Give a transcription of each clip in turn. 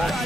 Okay,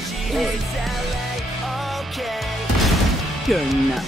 you're not.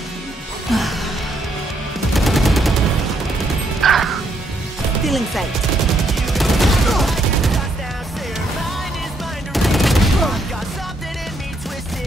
Stealing sight.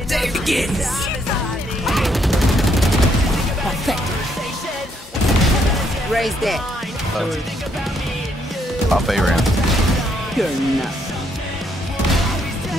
Day begins. Perfect. Raise that. Up A ramp. You're not.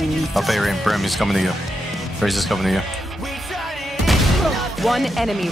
Up A ramp. Brim, he's coming to you. Raze is coming to you. One enemy.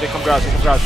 They come garage, they come garage.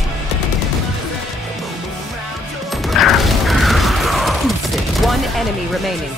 One enemy remaining.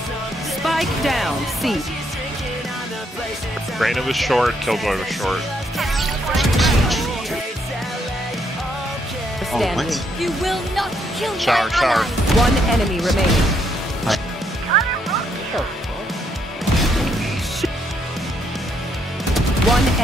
Spike down. C. Reyna was short, Killjoy was short. Standing. Oh, you will not kill Shower, shower. One enemy remaining.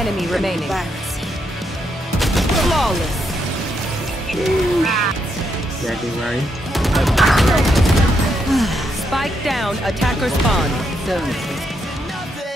Enemy remaining. Flawless. Exactly right. Spike down. Attacker spawn. Zone.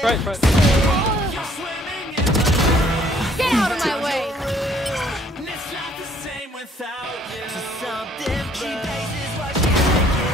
Right, right. Get out of my way.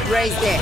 Raise that.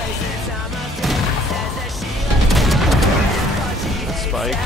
Spike.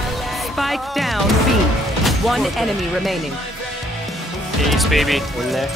Spike down. B. One enemy remaining. Ace, baby. One there.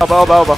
Elbow, elbow, elbow.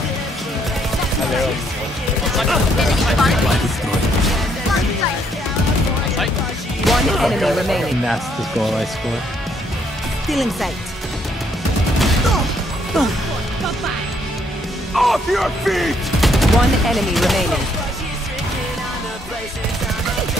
One enemy remaining. And that's the goal I scored. Stealing sight. Off your feet! One enemy remaining.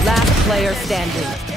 Last player standing.